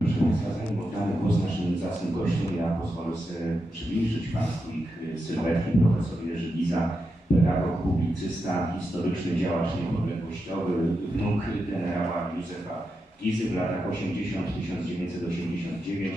Proszę Państwa, zanim oddamy głos naszym zacnym gościom, ja pozwolę sobie przybliżyć Państwu ich y, sylwetki. Profesor Jerzy Giza, pedagog, publicysta, historyczny działacz niepodległościowy, wnuk generała Józefa Gizy w latach 80-1989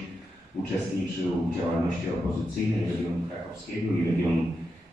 uczestniczył w działalności opozycyjnej regionu krakowskiego i regionu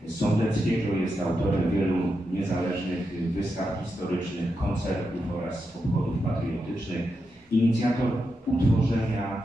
sądeckiego. Jest autorem wielu niezależnych wystaw historycznych, koncertów oraz obchodów patriotycznych inicjator utworzenia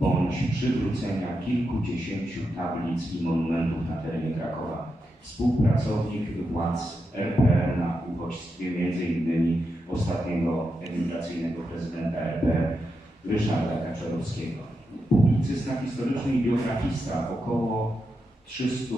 bądź przywrócenia kilkudziesięciu tablic i monumentów na terenie Krakowa. Współpracownik władz RP na uchodźstwie m.in. ostatniego emigracyjnego prezydenta RP Ryszarda Kaczorowskiego. Publicysta historyczny i biografista, około 300,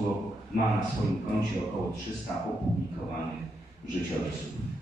ma na swoim koncie około 300 opublikowanych życiorysów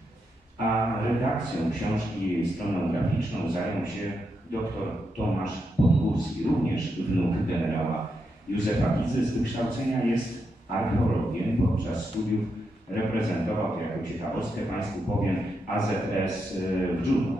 a redakcją książki i jej stroną graficzną zajął się dr Tomasz Podgórski, również wnuk generała Józefa Gizy. Z wykształcenia jest archeologiem. Podczas studiów reprezentował, to jako ciekawostkę Państwu powiem, AZS w Dżuno.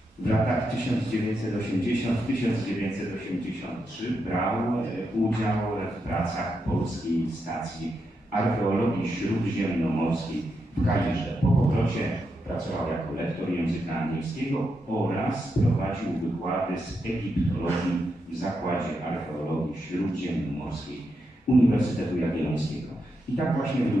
W latach 1980-1983 brał e, udział w pracach Polskiej Stacji Archeologii Śródziemnomorskiej w Kairze. Po powrocie pracował jako lektor języka angielskiego oraz prowadził wykłady z egiptologii w Zakładzie Archeologii Śródziemnomorskiej Uniwersytetu Jagiellońskiego. I tak właśnie w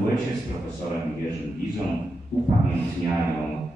duecie z profesorem Jerzym Gizą upamiętniają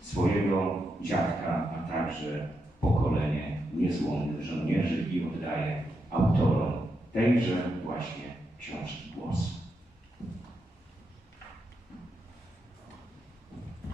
swojego dziadka, a także pokolenie niezłomnych żołnierzy i oddaje autorom tejże właśnie książki głos.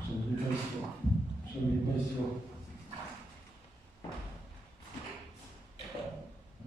Szanowni Państwo, Szanowni Państwo,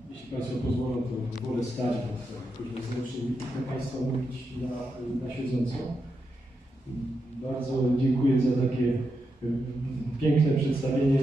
jeśli Państwo pozwolą, to wolę stać, bo to jakoś wewnętrznie nie chcę Państwa mówić na, na siedząco. Bardzo dziękuję za takie y, piękne przedstawienie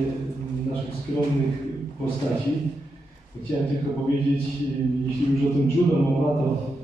naszych skromnych postaci. Chciałem tylko powiedzieć, y, jeśli już o tym judo mowa, to,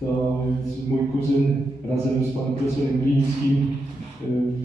to mój kuzyn razem z panem profesorem Glińskim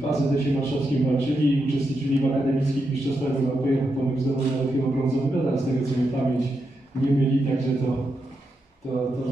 w AZS-ie Warszawskim walczyli i uczestniczyli w akademickich mistrzostwach Europy. Tomek zdobył nawet chyba brązowy medal, z tego co mi pamięć nie myli, także to, to, to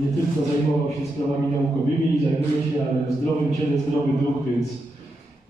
nie tylko zajmował się sprawami naukowymi i zajmuje się, ale w zdrowym ciele, zdrowy duch, więc,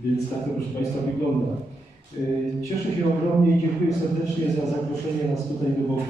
więc tak to proszę Państwa wygląda. Yy, Cieszę się ogromnie i dziękuję serdecznie za zaproszenie nas tutaj do Bogi.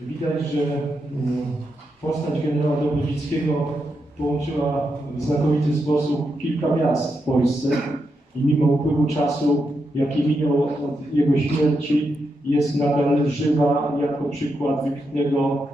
Widać, że mm, postać generała Dobrowickiego połączyła w znakomity sposób kilka miast w Polsce i mimo upływu czasu, jaki minął od jego śmierci, jest nadal żywa jako przykład wybitnego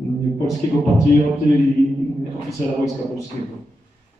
y, polskiego patrioty i oficera Wojska Polskiego.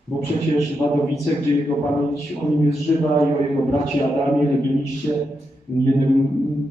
Bo przecież Wadowice, gdzie jego pamięć o nim jest żywa i o jego bracie Adamie, legioniście, jednym,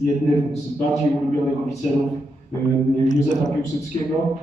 jednym z bardziej ulubionych oficerów y, Józefa Piłsudskiego,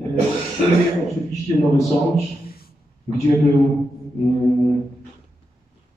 E, oczywiście Nowy Sącz, gdzie był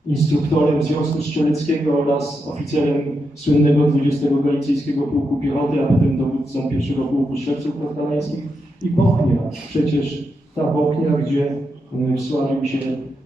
instruktorem Związku Strzeleckiego oraz oficerem słynnego 20 Galicyjskiego Pułku Piechoty, a potem dowódcą pierwszego Pułku Strzelców Podhalańskich i Bochnia. Przecież ta Bochnia, gdzie mm, wsławił się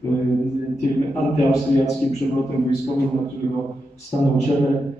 mm, tym antyaustriackim przewrotem wojskowym, na którego stanął czele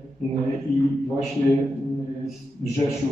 i właśnie Rzeszów,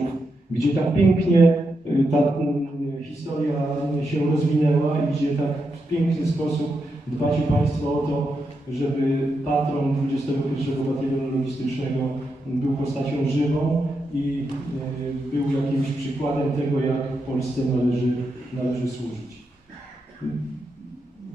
gdzie tak pięknie ta historia się rozwinęła i gdzie tak w piękny sposób dbacie Państwo o to, żeby patron 21 Batalionu Logistycznego był postacią żywą i e, był jakimś przykładem tego, jak Polsce należy, należy służyć.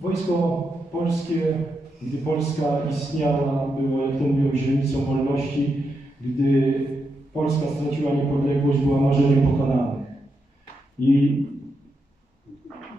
Wojsko polskie, gdy Polska istniała, było, jak to mówią, źrenicą wolności. Gdy Polska straciła niepodległość, była marzeniem pokonanym. I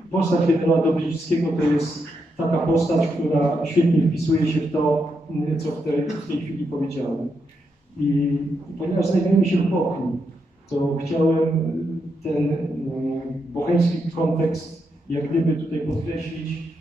postać generała Dobrzyńskiego to jest taka postać, która świetnie wpisuje się w to, co w tej, w tej chwili powiedziałem. I ponieważ znajdujemy się w Bochni, to chciałem ten mm, bocheński kontekst jak gdyby tutaj podkreślić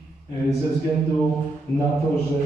ze względu na to, że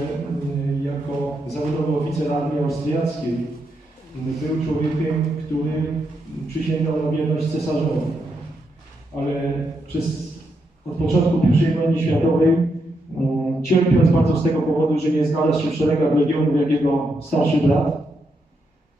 jako zawodowy oficer armii austriackiej był człowiekiem, który przysięgał na wierność cesarzowi ale przez, od początku I wojny światowej cierpiąc bardzo z tego powodu, że nie znalazł się w szeregach legionów jak jego starszy brat,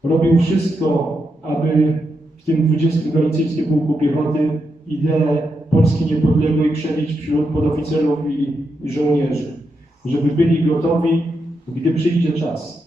robił wszystko, aby w tym 20 Galicyjskim Pułku Piechoty ideę Polski Niepodległej krzewić wśród podoficerów i i żołnierzy, żeby byli gotowi, gdy przyjdzie czas.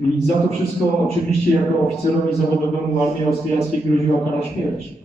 I za to wszystko oczywiście jako oficerowi zawodowemu armii austriackiej groziła kara śmierci.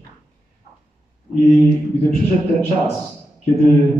I gdy przyszedł ten czas, kiedy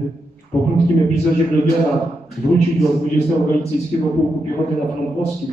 po krótkim epizodzie w Legionach wrócił do 20 Galicyjskiego Pułku Piechoty na front włoski,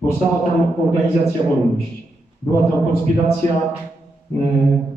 powstała tam organizacja Wolność. Była to konspiracja e,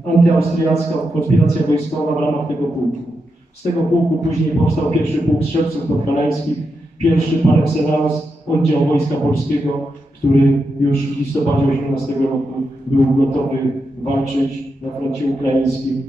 antyaustriacka, konspiracja wojskowa w ramach tego pułku. Z tego pułku później powstał pierwszy pułk strzelców podhalańskich, pierwszy par excellence oddział Wojska Polskiego, który już w listopadzie 18 roku był gotowy walczyć na froncie ukraińskim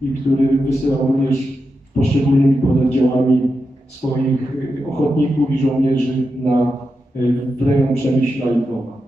i który wysyłał również poszczególnymi pododdziałami swoich y, ochotników i żołnierzy na, y, w rejon Przemyśla i Lwowa.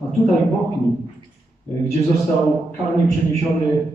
A tutaj w Bochni, y, gdzie został karnie przeniesiony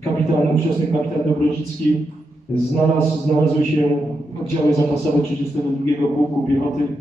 kapitan, ówczesny kapitan Dobrodzicki, znalazł, znalazły się oddziały zapasowe 32 Pułku Piechoty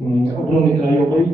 mm, Obrony Krajowej,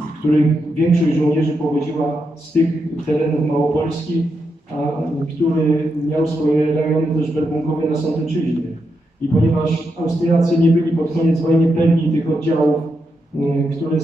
w których większość żołnierzy pochodziła z tych terenów Małopolski, który miał swoje rejony też werbunkowe na Sądeczyźnie. I ponieważ Austriacy nie byli pod koniec wojny pewni tych oddziałów, mm, które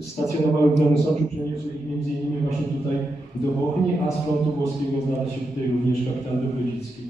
stacjonowały w Nowym Sączu, przeniosły ich między innymi właśnie tutaj do Bochni, a z frontu włoskiego znalazł się tutaj również kapitan Dobrodzicki.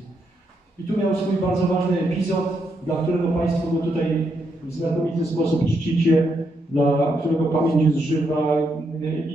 I tu miał swój bardzo ważny epizod, dla którego Państwo go tutaj w znakomity sposób czcicie, dla którego pamięć jest żywa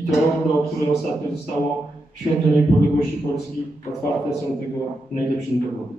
i to rondo, które ostatnio zostało Święto Niepodległości Polski otwarte są tego najlepszym dowodem.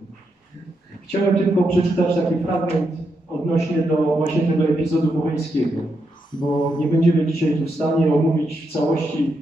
Chciałem tylko przeczytać taki fragment odnośnie do właśnie tego epizodu bocheńskiego, bo nie będziemy dzisiaj w stanie omówić w całości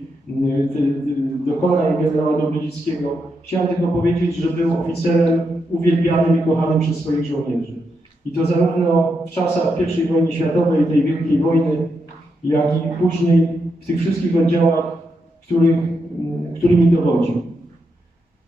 ty- dokonań generała Dobrodzickiego. Chciałem tylko powiedzieć, że był oficerem uwielbianym i kochanym przez swoich żołnierzy. I to zarówno w czasach I wojny światowej, tej wielkiej wojny, jak i później w tych wszystkich oddziałach, których, mm, którymi dowodził.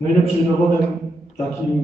Najlepszym dowodem takim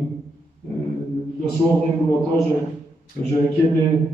y, dosłownym było to, że, że kiedy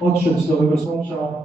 odszedł z Nowego Sącza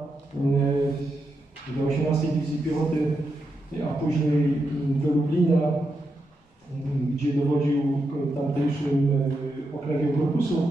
y, do 18 Dywizji Piechoty, a później do Lublina, y, gdzie dowodził tamtejszym okręgiem korpusu,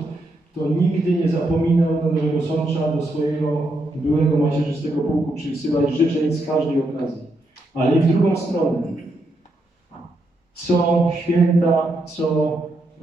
to nigdy nie zapominał do Nowego Sącza, do swojego byłego macierzystego pułku przysyłać życzeń z każdej okazji. Ale i w drugą stronę. Co święta, co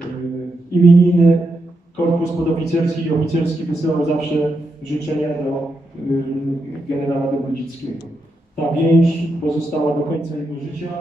y, imieniny, korpus podoficerski i oficerski wysyłał zawsze życzenia do y, generała Dobrodzickiego. Ta więź pozostała do końca jego życia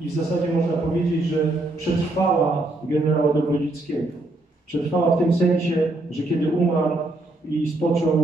i w zasadzie można powiedzieć, że przetrwała generała Dobrodzickiego. Przetrwała w tym sensie, że kiedy umarł i spoczął,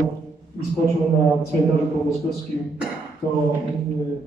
i spoczął na cmentarzu połoskowskim, to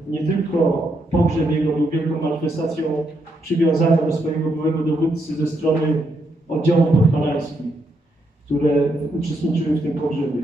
y, nie tylko pogrzeb jego był wielką manifestacją przywiązania do swojego byłego dowódcy ze strony oddziałów podhalańskich, które uczestniczyły w tym pogrzebie,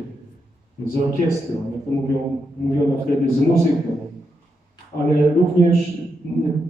z orkiestrą, jak to mówią, mówiono wtedy, z muzyką, ale również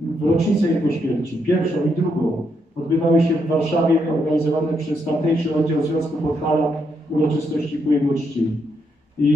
w rocznicę jego śmierci, pierwszą i drugą, odbywały się w Warszawie organizowane przez tamtejszy oddział Związku Podhala uroczystości ku jego czci. I,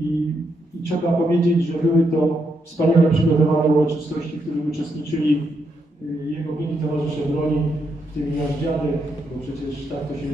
i, I trzeba powiedzieć, że były to wspaniale przygotowane uroczystości, w których uczestniczyli y, jego byli towarzysze broni, w tym i nasz dziadek, bo przecież tak to się,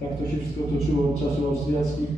tak to się wszystko toczyło od czasu austriackich.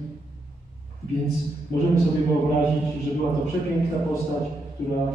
Więc możemy sobie wyobrazić, że była to przepiękna postać, która y,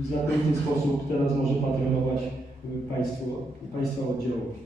w znakomity sposób teraz może patronować y, państwo, państwa oddziałowi.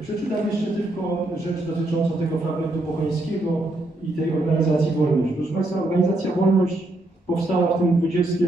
Przeczytam jeszcze tylko rzecz dotyczącą tego fragmentu bocheńskiego i tej organizacji Wolność. Proszę Państwa, organizacja Wolność powstała w tym 20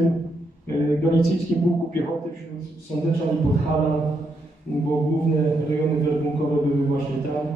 y, Galicyjskim Pułku Piechoty wśród Sądeczan i Podhala, bo główne rejony werbunkowe były właśnie tam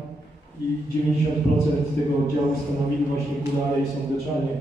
i 90% tego oddziału stanowili właśnie Górale i Sądeczanie,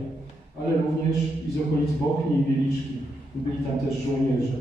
ale również i z okolic Bochni i Wieliczki. Byli tam też żołnierze.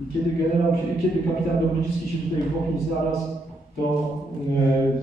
I kiedy generał, kiedy kapitan Dobrodzicki się tutaj w Bochni znalazł, to e,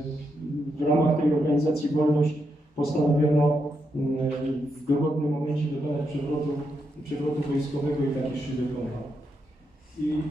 w ramach tej organizacji Wolność postanowiono e, w dogodnym momencie dokonać przewrotu, przewrotu wojskowego i taki szczyt dokonał. I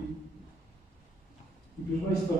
proszę Państwa,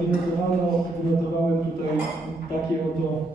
wynotowałem tutaj takie oto,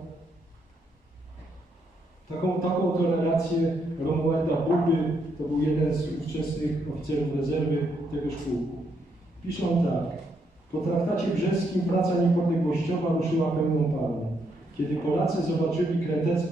taką, taką oto relację Romualda Buby, to był jeden z ówczesnych oficerów rezerwy tegoż pułku. Piszą tak. Po traktacie brzeskim praca niepodległościowa ruszyła pełną parą. Kiedy Polacy zobaczyli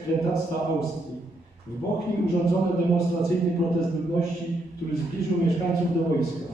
krętactwa Austrii, w Bochni urządzono demonstracyjny protest ludności, który zbliżył mieszkańców do wojska.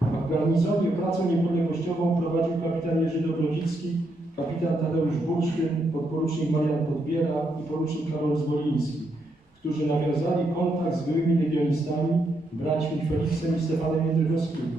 A w garnizonie pracę niepodległościową prowadził kapitan Jerzy Dobrodzicki, kapitan Tadeusz Bursztyn, podporucznik Marian Podbiera i porucznik Karol Zwoliński, którzy nawiązali kontakt z byłymi legionistami, braćmi Feliksem i Stefanem Jędrykowskimi.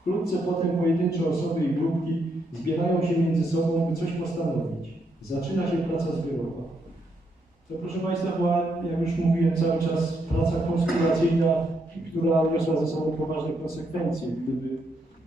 Wkrótce potem pojedyncze osoby i grupki zbierają się między sobą, by coś postanowić. Zaczyna się praca zbiorowa. To proszę Państwa była, jak już mówiłem cały czas, praca konspiracyjna, która niosła ze sobą poważne konsekwencje. Gdyby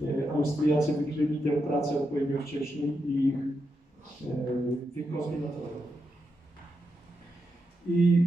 e, Austriacy wykryli tę pracę odpowiednio wcześniej i ich, e, ich konspiratorów. I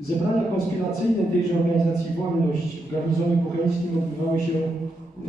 zebrania konspiracyjne tejże organizacji Wolność w garnizonie bocheńskim odbywały się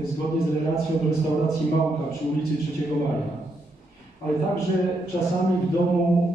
zgodnie z relacją do restauracji Małka przy ulicy 3 Maja. Ale także czasami w domu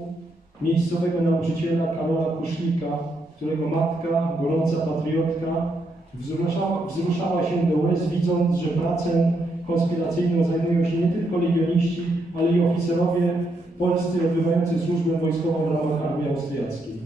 miejscowego nauczyciela Karola Kuszlika, którego matka, gorąca patriotka, wzruszała, wzruszała się do łez, widząc, że pracę konspiracyjną zajmują się nie tylko legioniści, ale i oficerowie polscy odbywający służbę wojskową w ramach armii austriackiej.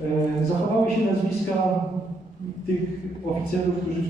E, Zachowały się nazwiska tych oficerów, którzy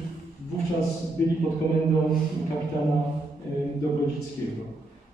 wówczas byli pod komendą kapitana e, Dobrodzickiego.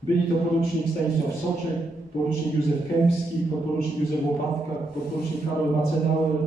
Byli to porucznik Stanisław Soczek, porucznik Józef Kępski, podporucznik Józef Łopatka, podporucznik Karol Macenauer,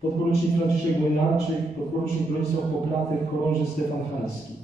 podporucznik Franciszek Młynarczyk, podporucznik Bronisław Poplatek, chorąży Stefan Hanski.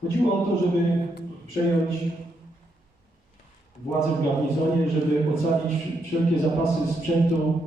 Chodziło o to, żeby przejąć władzę w garnizonie, żeby ocalić wszelkie zapasy sprzętu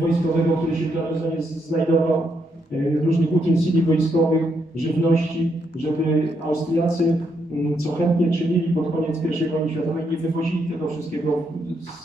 wojskowego, który się w garnizonie znajdował, y, różnych utensili wojskowych, żywności, żeby Austriacy, mm, co chętnie czynili pod koniec I wojny światowej, nie wywozili tego wszystkiego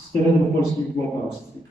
z terenów polskich w głąb Austrii.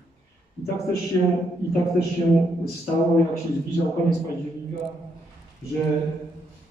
I tak też się, i tak też się stało, jak się zbliżał koniec października, że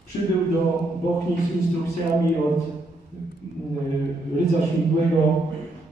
przybył do Bochni z instrukcjami od y, Rydza Śmigłego,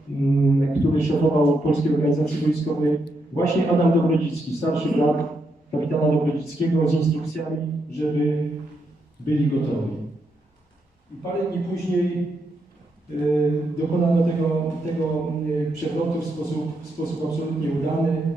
mm, który szefował Polskiej Organizacji Wojskowej, właśnie Adam Dobrodzicki, starszy brat kapitana Dobrodzickiego z instrukcjami, żeby byli gotowi. I parę dni później y, dokonano tego, tego y, przewrotu w sposób, w sposób absolutnie udany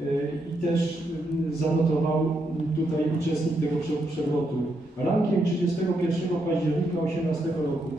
y, i też zanotował tutaj uczestnik tego prze- przewrotu. Rankiem 31 października 18 roku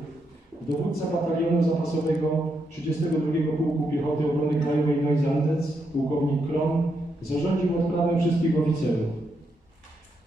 dowódca batalionu zapasowego 32 Pułku Piechoty Obrony Krajowej Neusandec, pułkownik Kron, zarządził odprawę wszystkich oficerów.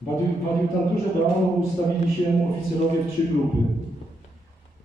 W adiu- w adiutanturze Daonu ustawili się oficerowie w trzy grupy.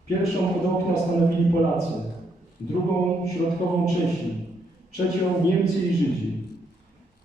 Pierwszą od okna stanowili Polacy, drugą środkową Czesi, trzecią Niemcy i Żydzi.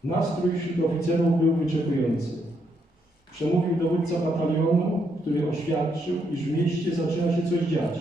Nastrój wśród oficerów był wyczekujący. Przemówił dowódca batalionu, który oświadczył, iż w mieście zaczyna się coś dziać.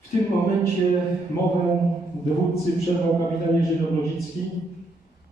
W tym momencie mowę dowódcy przerwał kapitan Jerzy Dobrodzicki.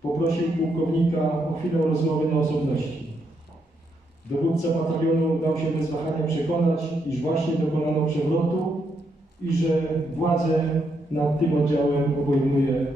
Poprosił pułkownika o chwilę rozmowy na osobności. Dowódca batalionu dał się bez wahania przekonać, iż właśnie dokonano przewrotu i że władzę nad tym oddziałem obejmuje,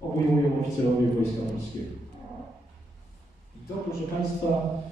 obejmują oficerowie Wojska Polskiego. I to, proszę Państwa,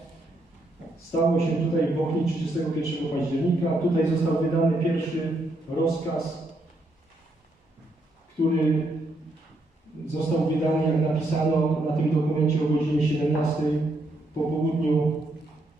stało się tutaj w Bochni 31 października. Tutaj został wydany pierwszy rozkaz, który został wydany, jak napisano na tym dokumencie o godzinie 17 po południu.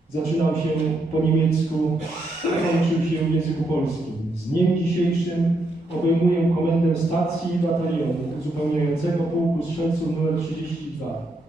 Zaczynał się po niemiecku, kończył się w języku polskim. Z dniem dzisiejszym obejmuję komendę stacji i batalionu uzupełniającego pułku strzelców nr 32.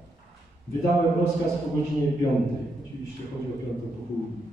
Wydałem rozkaz po godzinie 5. Oczywiście chodzi o 5 po południu.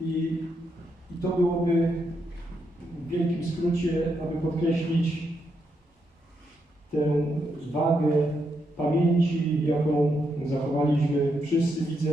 I, I to byłoby wielkim skrócie, aby podkreślić tę wagę pamięci, jaką zachowaliśmy wszyscy, widzę,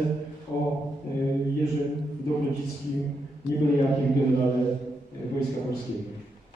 o e, Jerzym Dobrodzickim, nie byle jakim generale e, Wojska Polskiego.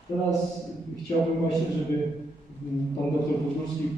Teraz chciałbym właśnie, żeby mm, pan doktor Podgórski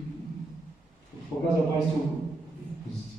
pokazał Państwu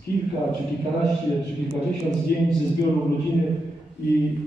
kilka, czy kilkanaście, czy kilkadziesiąt zdjęć ze zbioru rodziny i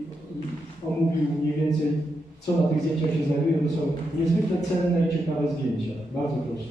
omówił mniej więcej, co na tych zdjęciach się znajduje. To są niezwykle cenne i ciekawe zdjęcia. Bardzo proszę.